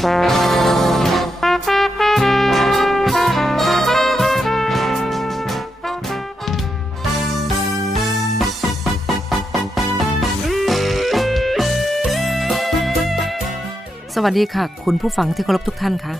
สวัสดีค่ะ คุณผู้ฟังที่เคารพทุกท่านคะ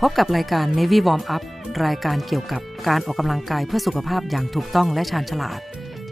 พบกับรายการ Navy Warm Up รายการเกี่ยวกับการออกกำลังกายเพื่อสุขภาพอย่างถูกต้องและชาญฉลาด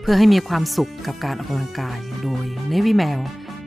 เพื่อให้มีความสุขกับการออกกำลังกาย โดย Navy แมว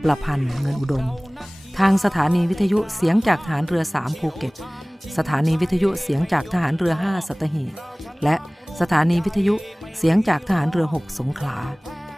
ประพันธ์เงินอุดม ทางสถานีวิทยุเสียงจากฐานเรือ 3 ภูเก็ต สถานีวิทยุเสียงจากทหารเรือ 5 สัตหีบและสถานีวิทยุเสียงจากทหารเรือ 6 สงขลา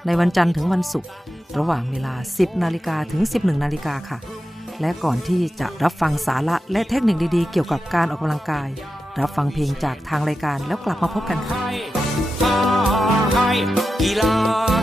ในวันจันทร์ถึงวันศุกร์ระหว่างเวลา 10 นาฬิกาถึง 11 นาฬิกาค่ะ และก่อนที่จะรับฟังสาระและเทคนิคดีๆ เกี่ยวกับการออกกำลังกาย รับฟังเพลงจากทางรายการแล้วกลับมาพบกันค่ะกีฬา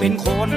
เป็นคน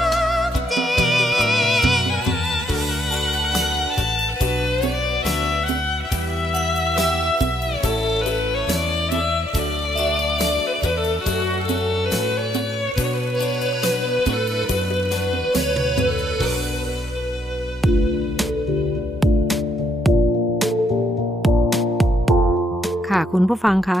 ผู้ฟังคะ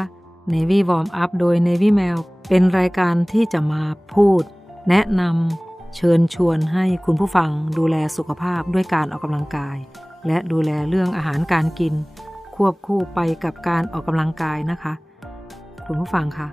Navy Warm Up โดย Navy Mail เป็นรายการที่จะมาพูด แนะนำเชิญชวนให้คุณผู้ฟังดูแลสุขภาพด้วยการออกกำลังกาย และดูแลเรื่องอาหารการกิน ควบคู่ไปกับการออกกำลังกายนะคะ คุณผู้ฟังคะ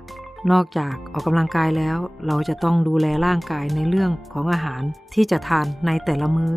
นอกจากออกกำลังกายแล้ว เราจะต้องดูแลร่างกายในเรื่องของอาหารที่จะทานในแต่ละมื้อ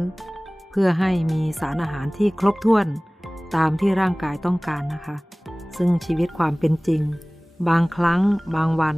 เพื่อให้มีสารอาหารที่ครบถ้วน ตามที่ร่างกายต้องการนะคะ ซึ่งชีวิตความเป็นจริง บางครั้ง บางวัน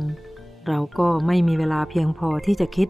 เราก็ไม่มีเวลาเพียงพอที่จะคิด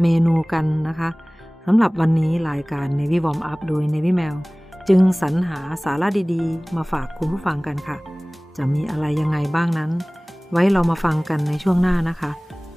เมนูกันนะคะสำหรับวันนี้รายการ Navy Warm Up โดย Navy Mail จึงสรรหาสาระดีๆ มาฝากคุณผู้ฟังกันค่ะ จะมีอะไรยังไงบ้างนั้น ไว้เรามาฟังกันในช่วงหน้านะคะ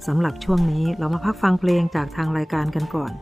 สำหรับช่วงนี้เรามาพักฟังเพลงจากทางรายการกันก่อน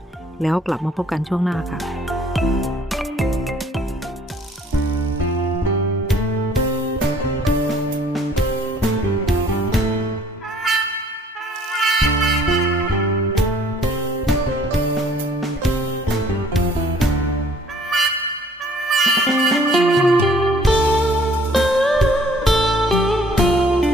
แล้วกลับมาพบกันช่วงหน้าค่ะ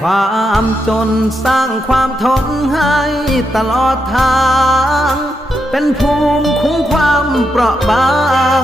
ความจนสร้างความทนให้ตลอดทาง เป็นภูมิคุ้มความเปราะบาง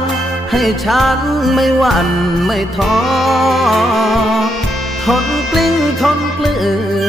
ให้ฉันไม่หวั่นไม่ท้อ ทนกลิ้งทนเกลื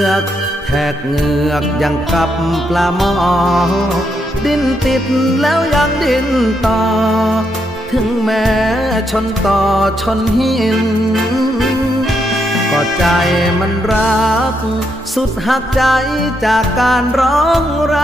อกแทกเหงือกอย่างกับปลาหมอ ดิ้นติดแล้วยังดิ้นต่อ ถึงแม้ชนต่อชนหิน ใจมันรัก สุดหักใจจากการร้องร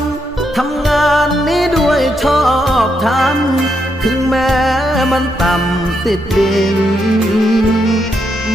ำทำงานนี้ด้วยชอบทำถึงแม้มันต่ำติดดิน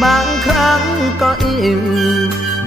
บางครั้งก็อิ่ม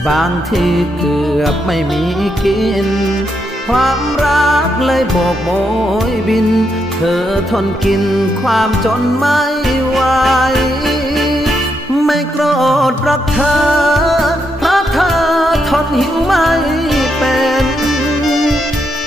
บางทีเกือบไม่มีกิน ความรักเลยโบกโบยบิน เธอทนกินความจนไม่ไหว ไม่โกรธรักเธอเพราะเธอทนหิวไม่เป็น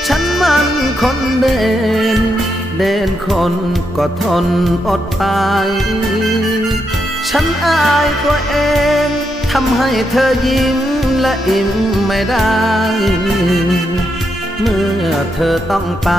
ฉันมันคนเด่น เด่นคนก็ทนอดตาย ฉันอายตัวเองทำให้เธอยิ้มและอิ่มไม่ได้ เมื่อเธอต้องไป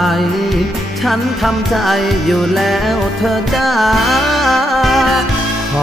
ฉันทำใจอยู่แล้วเธอจ้า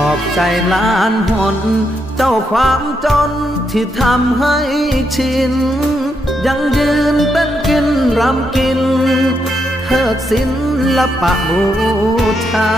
อบใจล้านหน เจ้าความจนที่ทำให้ชิน ยังยืนเป็นกินรำกินเทิดศิลปะบูชา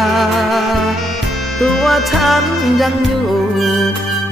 ตัวฉันยังอยู่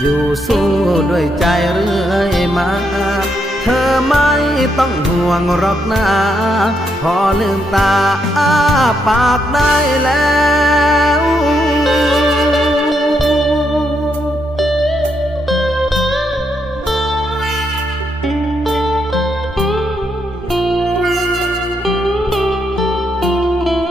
อยู่สู้ด้วยใจเรื่อยมา เธอไม่ต้องห่วงหรอกนะพอลืมตาอ้าปากได้แล้ว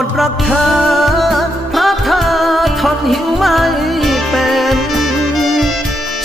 โกรธรักเธอเพราะเธอทนหิวไม่เป็น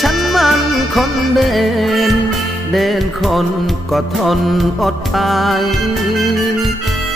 ฉันมันคนเด่น เด่นคนก็ทนอดตาย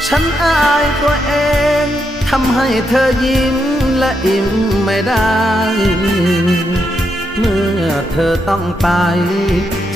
ฉันอายตัวเองทำให้เธอยิ้มและอิ่มไม่ได้ เมื่อเธอต้องไป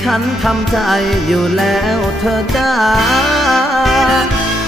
ฉันทำใจอยู่แล้วเธอจ้า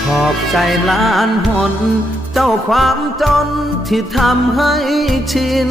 ขอบใจล้านหน เจ้าความจนที่ทำให้ชิน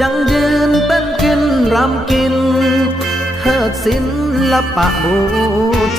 ยังยืนเป็นกินรำกินเทิดศิลปะบู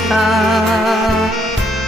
ชา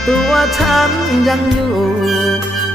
ตัวฉันยังอยู่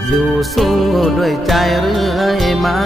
อยู่สู้ด้วยใจเรื่อยมา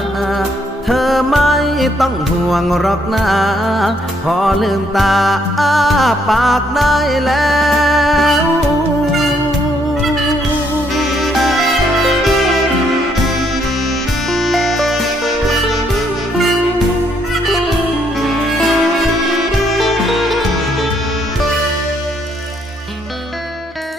เธอไม่ต้องห่วงหรอกนะ พอลืมตาอ้าปากได้แล้ว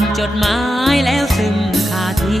านจดหมายแล้วซึมคาที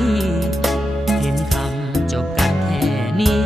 เห็นคำจบกันแค่นี้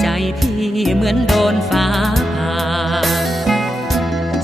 ใจพี่เหมือนโดนฟ้าผ่า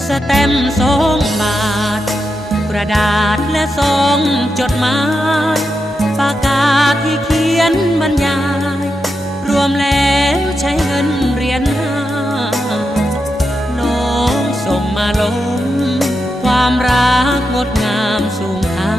สแตมสองบาท กระดาษและซองจดหมายปากกาที่เขียนบรรยาย รวมแล้วใช้เงินเรียญห้าน้องส่งมาลม ความรักงดงามสูงค่า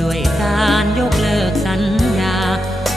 ด้วยการยกเลิกสัญญา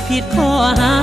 ผิดข้อหา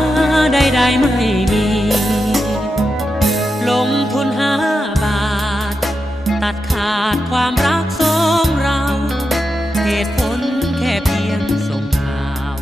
ใดๆไม่มี ลงทุนห้าบาท ตัดขาดความรักสองเรา เหตุผลแค่เพียงส่งข่าว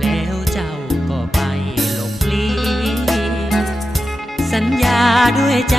แล้วเจ้าก็ไปหลบลีสัญญาด้วยใจ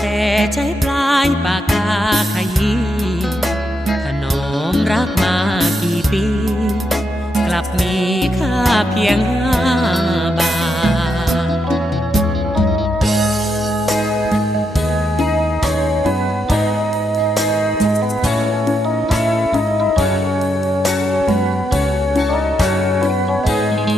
แต่ใช้ปลายปาก ขยี้ถนอมรักมากี่ปี กลับมีค่าเพียงห้าบาท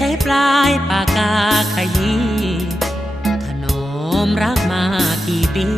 ใช้ปลายปากกาขยี้ถนอมรักมากี่ปี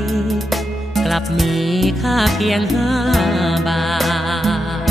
กลับมีค่าเพียงห้าบาท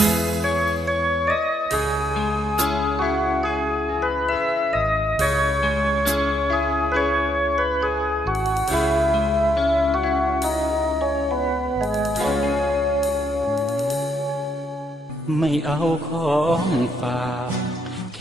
ไม่เอาของฝาก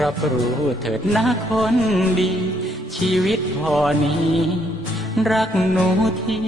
รับรู้เถิดนะคนดี ชีวิตพอนี้ รักหนูที่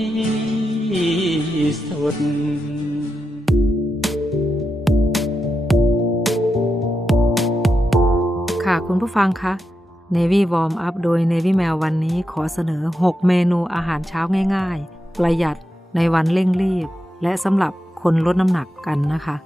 สุดค่ะคุณผู้ฟังคะ Navy Warm Up โดย Navy Mail วันนี้ขอเสนอ 6 เมนูอาหารเช้าง่าย ๆ ประหยัดในวันเร่งรีบ และสำหรับคนลดน้ำหนักกันนะคะ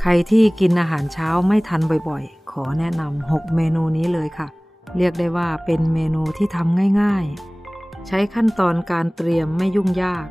ใครที่กินอาหารเช้าไม่ทันบ่อยๆ ขอแนะนำ6เมนูนี้เลยค่ะ เรียกได้ว่าเป็นเมนูที่ทำง่ายๆ ใช้ขั้นตอนการเตรียมไม่ยุ่งยาก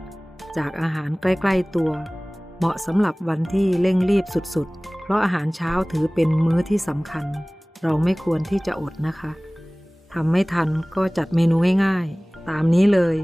จากอาหารใกล้ๆตัว เหมาะสำหรับวันที่เร่งรีบสุดๆ เพราะอาหารเช้าถือเป็นมื้อที่สำคัญ เราไม่ควรที่จะอดนะคะทำไม่ทันก็จัดเมนูง่ายๆ ตามนี้เลย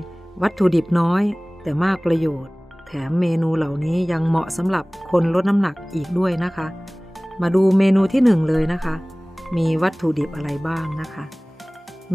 วัตถุดิบน้อย แต่มากประโยชน์ แถมเมนูเหล่านี้ยังเหมาะสำหรับคนลดน้ำหนักอีกด้วยนะคะ มาดูเมนูที่หนึ่งเลยนะคะ มีวัตถุดิบอะไรบ้างนะคะ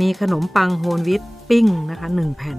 มีขนมปังโฮลวิตปิ้งนะคะ 1 แผ่น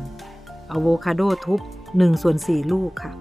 อะโวคาโดทุบ1ส่วน4ลูกค่ะ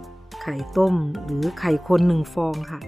ไข่ต้มหรือไข่คน1ฟองค่ะ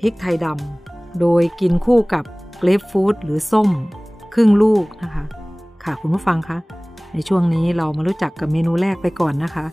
พริกไทยดำโดยกินคู่กับเกรปฟรุตหรือส้ม ครึ่งลูกนะคะ ค่ะคุณผู้ฟังคะในช่วงนี้เรามารู้จักกับเมนูแรกไปก่อนนะคะ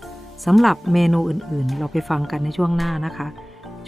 สำหรับเมนูอื่นๆ เราไปฟังกันในช่วงหน้านะคะ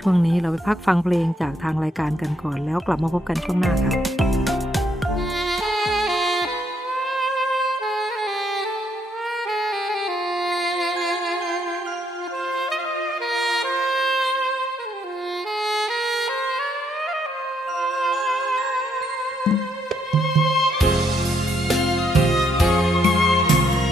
ช่วงนี้เราไปพักฟังเพลงจากทางรายการกันก่อน แล้วกลับมาพบกันช่วงหน้าค่ะ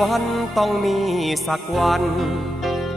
วันต้องมีสักวัน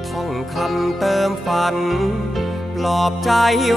ท่องคำเติมฝัน ปลอบใจ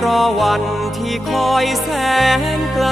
รอวันที่คอยแสนไกล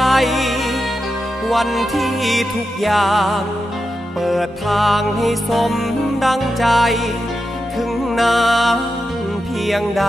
วันที่ทุกอย่างเปิดทางให้สมดังใจ ถึงนานเพียงใด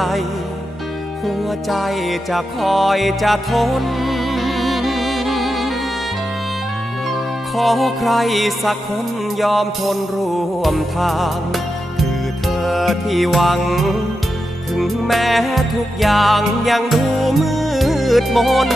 หัวใจจะคอยจะทน ขอใครสักคนยอมทนร่วมทาง คือเธอที่หวัง ถึงแม้ทุกอย่างยังดูมืดมน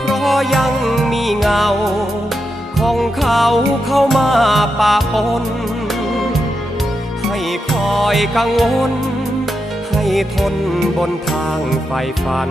เพราะยังมีเงา ของเขาเข้ามาปะปน ให้คอยกังวล ให้ทนบนทางไฟฝัน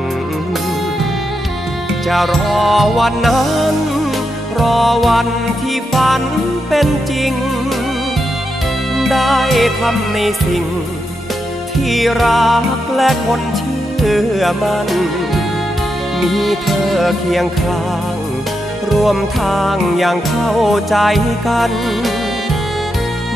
จะรอวันนั้น รอวันที่ฝันเป็นจริง ได้ทำในสิ่ง ที่รักและคนเชื่อมัน มีเธอเคียงข้างร่วมทางอย่างเข้าใจกัน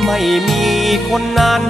ไม่มีคนนั้น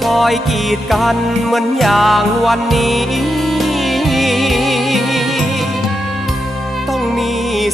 คอยกีดกันเหมือนอย่างวันนี้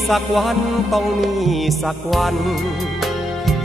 สักวันต้องมีสักวัน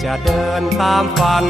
จะเดินตามฝัน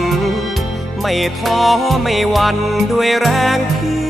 ไม่ท้อไม่หวันด้วยแรงที่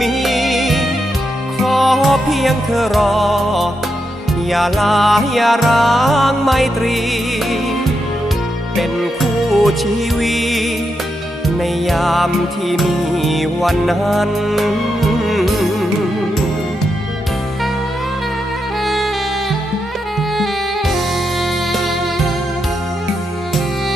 มี ขอเพียงเธอรอ อย่าลาอย่าร้างไมตรี เป็นคู่ชีวิตในยามที่มีวันนั้น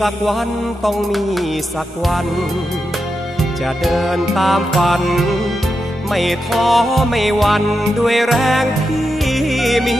สักวันต้องมีสักวัน จะเดินตามฝัน ไม่ท้อไม่หวันด้วยแรงที่มี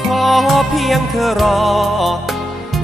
ขอเพียงเธอรอ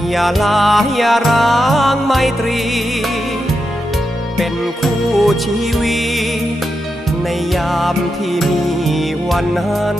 อย่าลาอย่าร้างไมตรี เป็นคู่ชีวิตในยามที่มีวันนั้น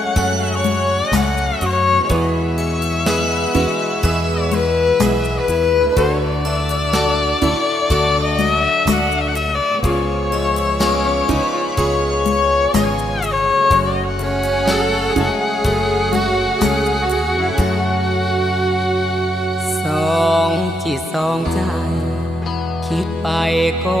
ก็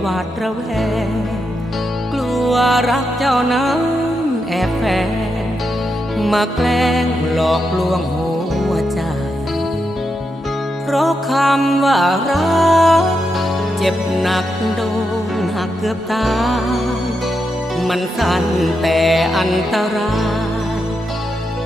หวาดระแวง กลัวรักเจ้านั้นแอบแฝงมาแกล้งหลอกลวงหัวใจ เพราะคำว่ารัก เจ็บหนักโดนหักเกือบตาย มันสั้นแต่อันตราย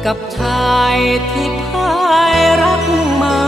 กับชายที่พายรักมา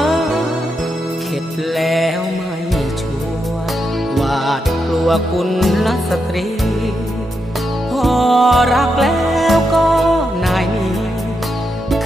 เข็ดแล้วมา ลัวกุลลสตรี พอรักแล้วก็นายมี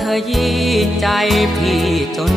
ขยี้ใจพี่จน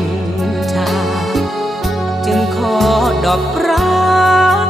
ชา จึงขอดอกรัก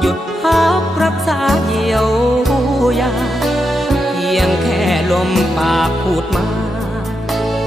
หยุดพักรักษาเยียวยาเพียงแค่ลมปากพูดมา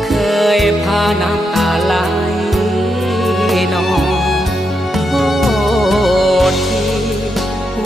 เคยพาน้ำตาไหลนอง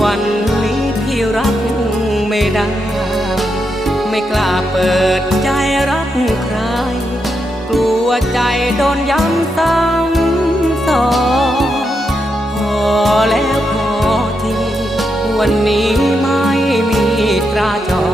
วันนี้พี่รักไม่ได้ ไม่กล้าเปิดใจรักใคร กลัวใจโดนย้ำซ้ำสองพอแล้วพอทีวันนี้ไม่มีตราจอ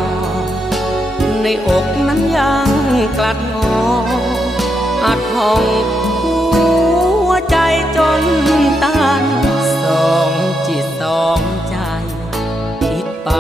ในอกนั้นยังกลัดงออาจห้อง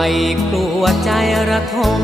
คิดไปกลัวใจระทม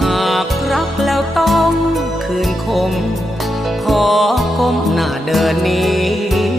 หากรักแล้วต้องคืนคม ขอก้มหน้าเดินนี้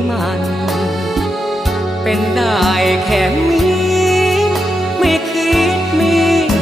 มัน เป็นได้แค่มีไม่คิดมี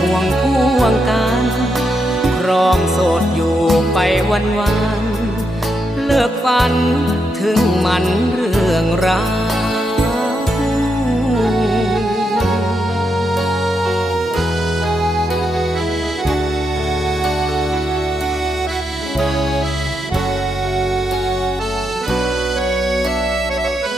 ห่วงพ่วงกันครองโสดอยู่ไปวันวัน เลิกฝันถึงมันเรื่องรัก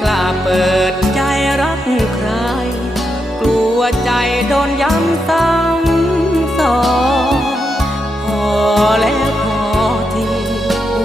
กล้าเปิดใจรักใคร กลัวใจโดนย้ำซ้ำสองพอแล้วพอที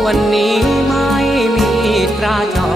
วันนี้ไม่มีตราจอ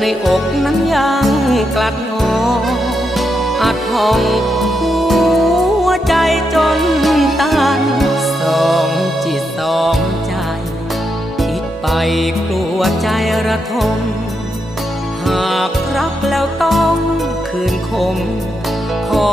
ในอกนั้นยังกลัดงออาจห้องหัวใจจนตันสองจิตสองใจ คิดไปกลัวใจระทมากรักแล้วต้องคืนคม ขอ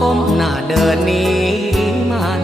ก้มหน้าเดินหนี้มัน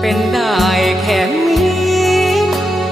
เป็นได้แค่มี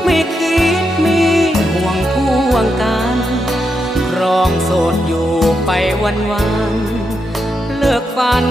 ไม่คิดมีห่วงพ่วงกันครองโสดอยู่ไปวันวัน เลิกฝัน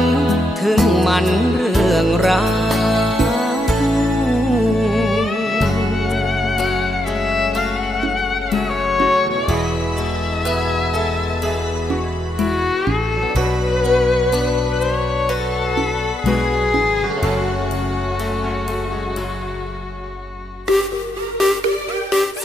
ถึงมันเรื่องรัก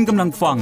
คุณกำลังฟัง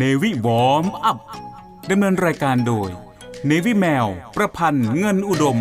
Navy Warm Up ดำเนินรายการโดย Navy แมว ประพันธ์เงินอุดม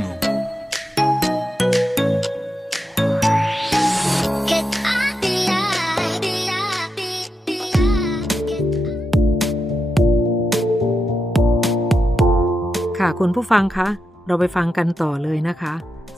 ค่ะคุณผู้ฟังคะ เราไปฟังกันต่อเลยนะคะ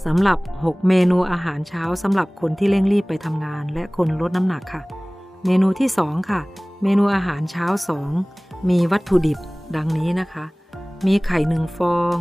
สำหรับ 6 เมนูอาหารเช้าสำหรับคนที่เร่งรีบไปทำงาน และคนลดน้ำหนักค่ะ เมนูที่ 2 ค่ะ เมนูอาหารเช้า 2 มีวัตถุดิบดังนี้นะคะ มีไข่หนึ่งฟอง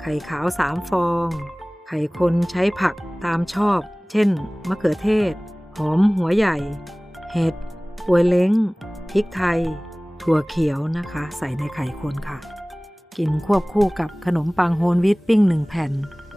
ไข่ขาว 3 ฟอง ไข่คนใช้ผักตามชอบ เช่น มะเขือเทศ หอมหัวใหญ่ เห็ดปวยเล้ง พริกไทย ถั่วเขียวนะคะ ใส่ในไข่คนค่ะ กินควบคู่กับขนมปังโฮลวีตปิ้งหนึ่งแผ่น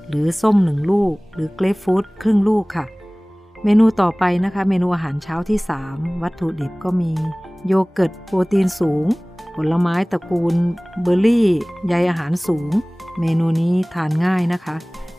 หรือส้มหนึ่งลูก หรือเกรฟฟูดครึ่งลูกค่ะ เมนูต่อไปนะคะ เมนูอาหารเช้าที่ 3 วัตถุดิบก็มีโยเกิร์ตโปรตีนสูง ผลไม้ตระกูลเบอร์รี่ใยอาหารสูง เมนูนี้ทานง่ายนะคะ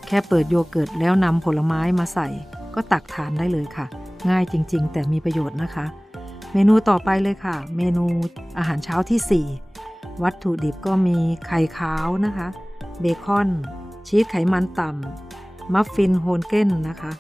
แค่เปิดโยเกิร์ตแล้วนำผลไม้มาใส่ ก็ตักทานได้เลยค่ะ ง่ายจริง ๆ แต่มีประโยชน์นะคะ เมนูต่อไปเลยค่ะ เมนูอาหารเช้าที่ 4 วัตถุดิบก็มีไข่ขาวนะคะ เบคอน ชีสไขมันต่ำมัฟฟินโฮนเก้นนะคะ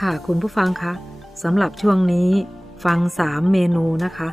ค่ะคุณผู้ฟังคะสำหรับช่วงนี้ฟัง 3 เมนูนะคะ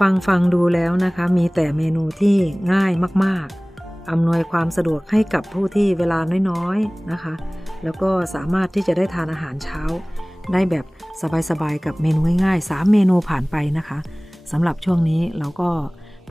ฟังฟังดูแล้วนะคะ มีแต่เมนูที่ง่ายมากๆอำนวยความสะดวกให้กับผู้ที่เวลาน้อยๆนะคะ แล้วก็สามารถที่จะได้ทานอาหารเช้า ได้แบบสบายๆกับเมนูง่ายๆ 3 เมนูผ่านไปนะคะสำหรับช่วงนี้เราก็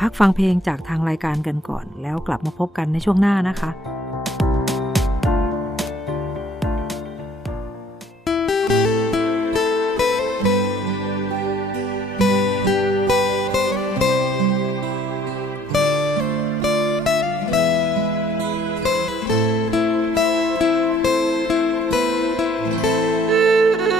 พักฟังเพลงจากทางรายการกันก่อน แล้วกลับมาพบกันในช่วงหน้านะคะ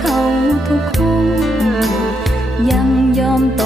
เขาทุกคนยังยอมต่อ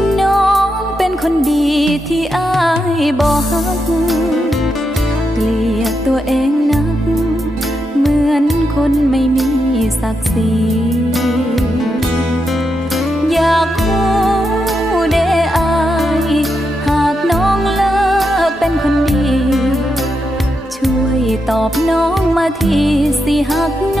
หักน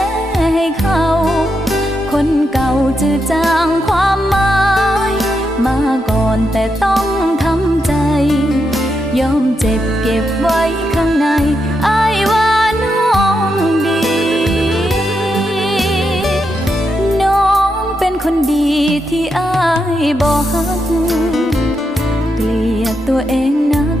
ตัวเองนัก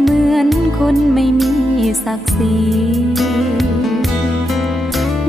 เหมือนคนไม่มีศักดิ์ศรี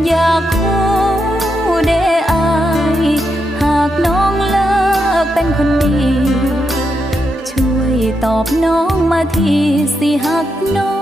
อยากคู่เดอายหากน้องเลิกเป็นคนดี ช่วยตอบน้องมาทีสิหักน้อ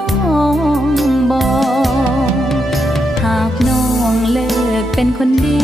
งบอกหากน้องเลิกเป็นคนดี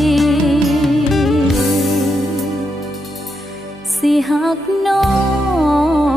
hát nói.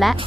และ 024753081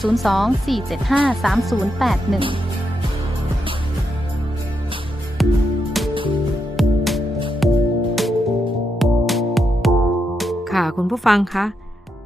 ค่ะคุณผู้ฟังคะ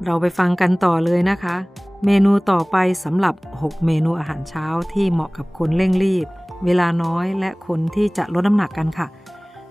เราไปฟังกันต่อเลยนะคะ เมนูต่อไปสำหรับ 6 เมนูอาหารเช้าที่เหมาะกับคนเร่งรีบ เวลาน้อยและคนที่จะลดน้ำหนักกันค่ะ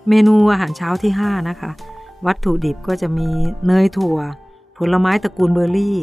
เมนูอาหารเช้าที่ 5 นะคะ วัตถุดิบก็จะมีเนยถั่ว ผลไม้ตระกูลเบอร์รี่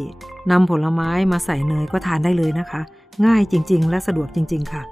นำผลไม้มาใส่เนยก็ทานได้เลยนะคะ ง่ายจริง ๆ และสะดวกจริง ๆ ค่ะ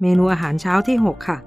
เมนูอาหารเช้าที่ 6 ค่ะ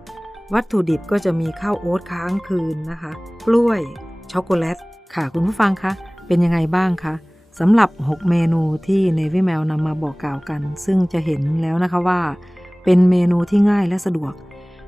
วัตถุดิบก็จะมีข้าวโอ๊ตค้างคืนนะคะ กล้วย ช็อกโกแลต ค่ะคุณผู้ฟังคะเป็นยังไงบ้างคะสำหรับ 6 เมนูที่ Navy Mail นำมาบอกกล่าวกัน ซึ่งจะเห็นแล้วนะคะว่า เป็นเมนูที่ง่ายและสะดวก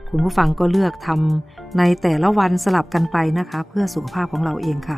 คุณผู้ฟังก็เลือกทำในแต่ละวันสลับกันไปนะคะ เพื่อสุขภาพของเราเองค่ะ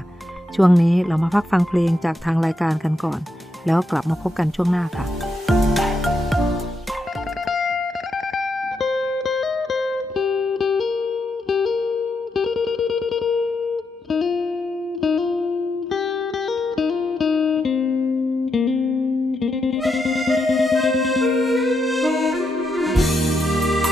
ช่วงนี้เรามาพักฟังเพลงจากทางรายการกันก่อน แล้วกลับมาพบกันช่วงหน้าค่ะ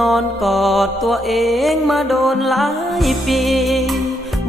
นอนกอดตัวเองมาโดนหลายปี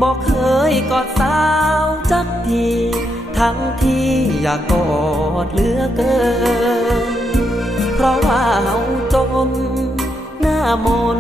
บอกเคยกอดสาวจักที ทั้งที่อยากกอดเหลือเกิน เพราะว่าเฮาจนหน้ามน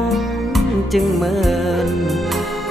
จึงเมิน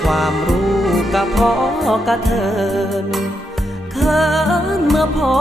ความรู้กับพ่อกระเทินเคินเมื่อพ่อ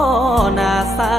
หน้าสา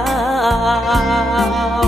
ว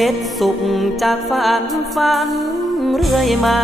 เฮ็ดสุขจากฝันฝันเรื่อยมา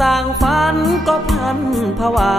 สร้างฝันก็พันผวา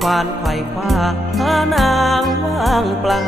ควานไขว่คว้าหานางว่างเปล่า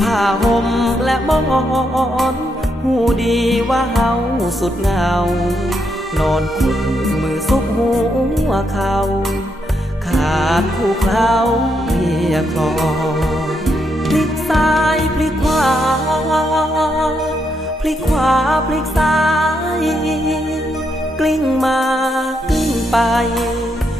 ผ้าห่มและมอนหูดีว่าเฮาสุดเหงา นอนขุดมือซุกหัวเขา ขาดผู้เคล้าเรียกคลอพลิกซ้ายพลิกขวา ลิกขวาพลิกซ้าย กลิ้งมากลิ้งไป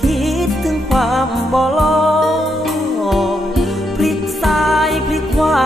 คิดถึงความบ่ลอยพลิกซ้ายพลิกขวา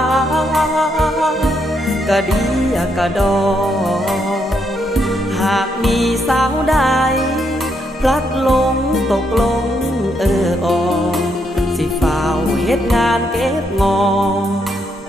กระเดียกระดอ หากมีสาวใด พลัดหลงตกลงเออออสิฝ้าวเฮ็ดงานเก็บงอ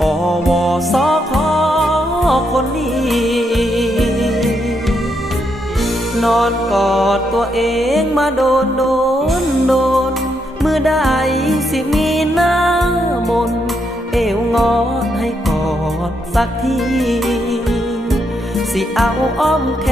อวอสอค คนนี้ นอนกอดตัวเองมาโดนโดนโดนมือใดสิมีหน้ามน เอวงอให้กอดสักที สิเอาอ้อมแข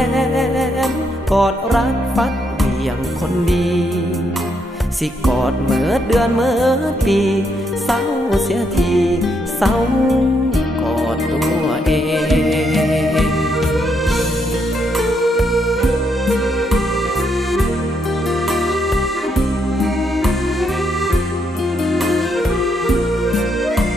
นกอดรัดฟัดเบี่ยงคนดีสิกอดเมื่อเดือนเมื่อปีเศร้าเสียทีเศร้าอ ดตัวเอง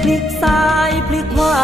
พลิกซ้ายพลิกขวา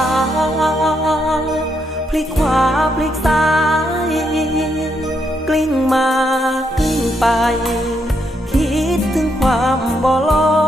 พลิกขวาพลิกซ้าย กลิ้งมากลิ้งไป คิดถึงความบ่ลง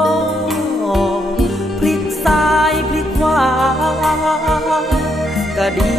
กระดี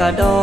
กระดอ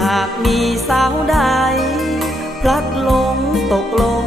หากมีสาวใด พลัดหลงตกลง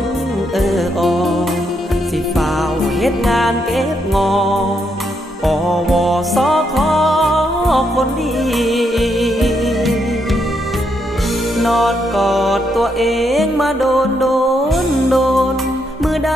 เออออสิฝ้าเฮ็ดงานเก็บงออวสอขอคนดี นอนกอดตัวเองมาโดนโดนโดน มือใด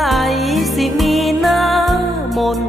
สิมีหน้ามน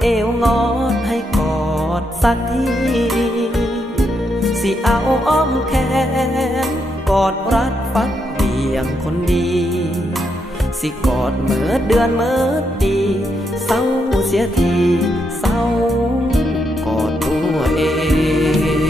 เอวงอให้ สักทีสิเอาอ้อมแขนกอดรัดฟัดเบี่ยงคนดี สิกอดเมื่อเดือนเมื่อตีเศร้าเสียทีเศร้ากอดตัวเอง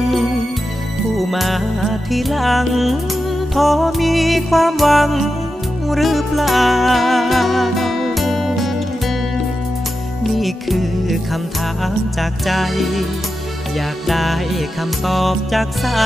ง ผู้มาทีหลัง พอมีความหวังหรือเปล่า นี่คือคำถามจากใจ อยากได้คำตอบจากสา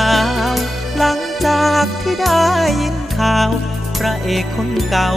ว หลังจากที่ได้ยินข่าว พระเอกคนเก่า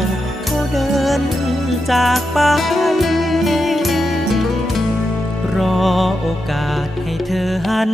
เขาเดินจากไปรอโอกาสให้เธอหัน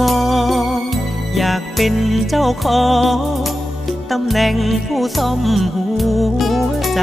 มอง อยากเป็นเจ้าของตำแหน่งผู้ซ่อมหัวใจ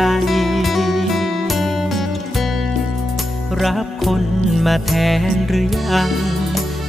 รับคนมาแทนหรือยัง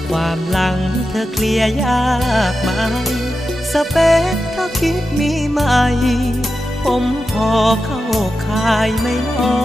ความหลังเธอเคลียร์ยากไหมสเปคเขาคิดมีไหม ผมพอเข้าคายไม่น้อ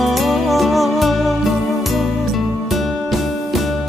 ย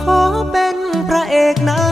ขอเป็นพระเอกน้า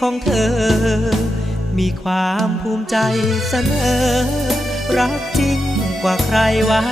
ของเธอ มีความภูมิใจเสนอ รักจริงกว่าใครไว้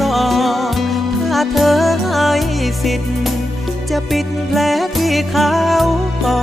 รอ ถ้าเธอให้สิทธิ์จะปิดแผลที่เขาก่อ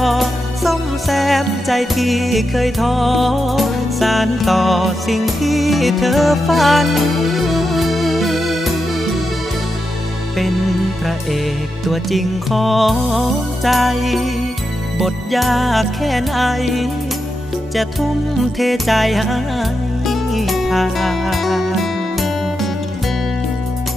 ซ่อมแซมใจที่เคยท้อ สารต่อสิ่งที่เธอฝัน เป็นพระเอกตัวจริงของใจ บทยากแค่ไหน จะทุ่มเทใจให้ทาน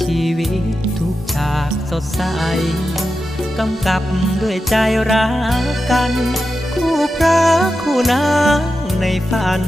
ชีวิตทุกฉากสดใส กำกับด้วยใจรักกัน คู่พระคู่นางในฝัน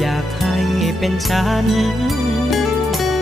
อยากให้เป็นฉัน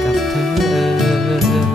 กับเธอ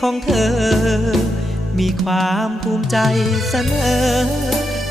ของเธอ มีความภูมิใจเสนอ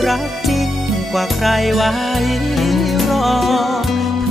รักจริงกว่าใครไว้รอ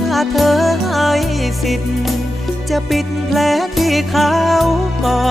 ถ้าเธอให้สิทธิ์ จะปิดแผลที่เขาก่อ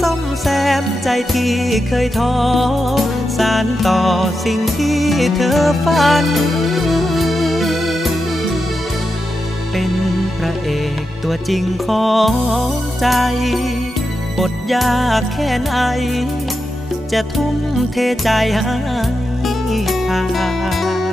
ซ่อมแซมใจที่เคยท้อ สานต่อสิ่งที่เธอฝัน เป็นพระเอกตัวจริงของใจ บทยากแค่ไหน จะทุ่มเทใจให้ผ่า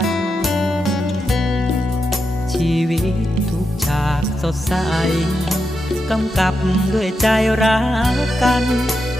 นชีวิตทุกฉากสดใสกำกับด้วยใจรักกัน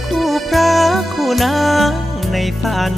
คู่พระคู่นางในฝัน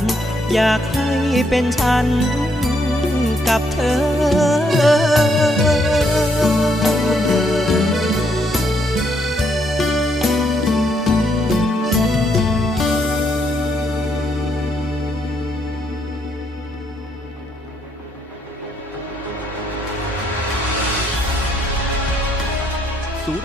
อยากให้เป็นฉันกับเธอ